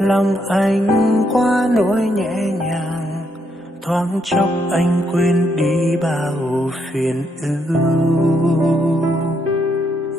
lòng anh quá nỗi nhẹ nhàng, thoáng chốc anh quên đi bao phiền ưu.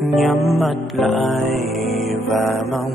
Nhắm mắt lại và mong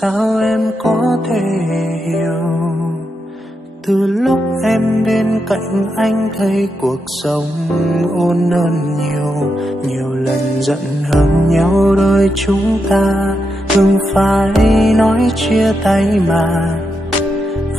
sao em có thể hiểu. Từ lúc em bên cạnh anh thấy cuộc sống ôn ơn nhiều nhiều lần giận hờn nhau đôi chúng ta từng phải nói chia tay mà.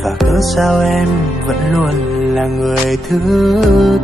Và cớ sao em vẫn luôn là người thứ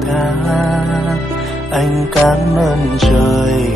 tha? Anh cảm ơn trời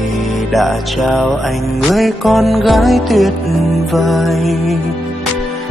đã trao anh người con gái tuyệt vời.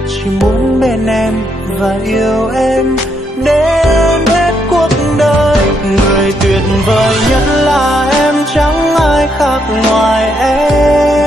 Chỉ muốn bên em và yêu em đến hết cuộc đời. Người tuyệt vời nhất là em, chẳng ai khác ngoài em.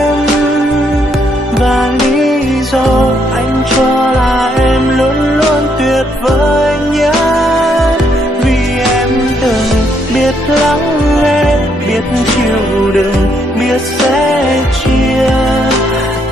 Vời nhất vì em từng biết lắng nghe, biết chịu đựng, biết sẽ chia.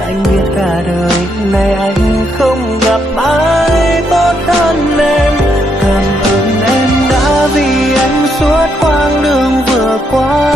Anh biết cả đời này anh không gặp ai tốt hơn em. Cảm ơn em đã vì anh suốt quãng đường vừa qua.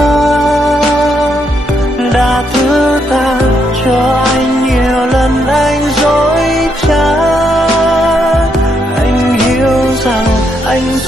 Đã thứ tha cho anh nhiều lần anh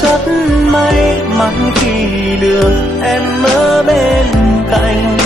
rất may mắn khi được em ở bên cạnh.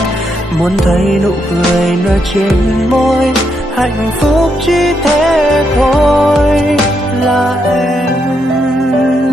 Muốn thấy nụ cười nở trên môi, hạnh phúc chỉ thế thôi. Là em.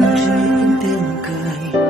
Mang cho em tiếng cười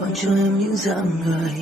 Mang cho em những dạng người.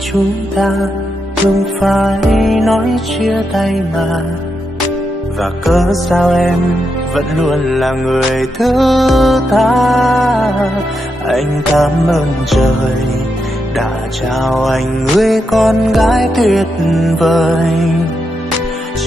Chúng ta thường phải nói chia tay mà. Và cớ sao em vẫn luôn là người thứ tha anh cảm ơn trời đã trao anh người con gái tuyệt vời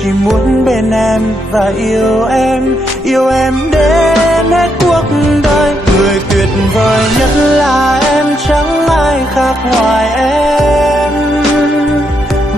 chỉ muốn bên em và yêu em yêu em đến hết cuộc đời. Người tuyệt vời nhất là em, chẳng ai khác ngoài em.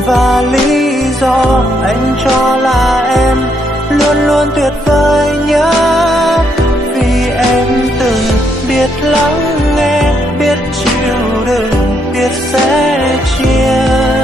Và lý do anh cho là em luôn luôn tuyệt vời nhất. Vì em từng biết lắng nghe, biết chịu đựng, biết sẽ chia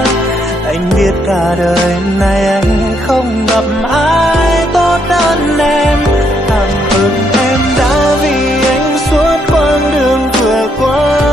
anh biết cả đời này anh không gặp ai tốt hơn em. Cảm ơn em đã vì anh suốt quãng đường vừa qua.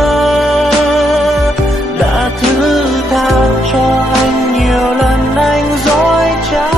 Đã thứ tha cho anh nhiều lần anh dối trá.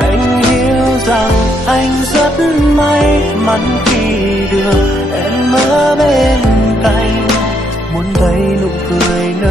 Anh hiểu rằng anh rất may mắn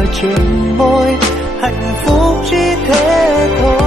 lời trên môi hạnh phúc chỉ thế thôi.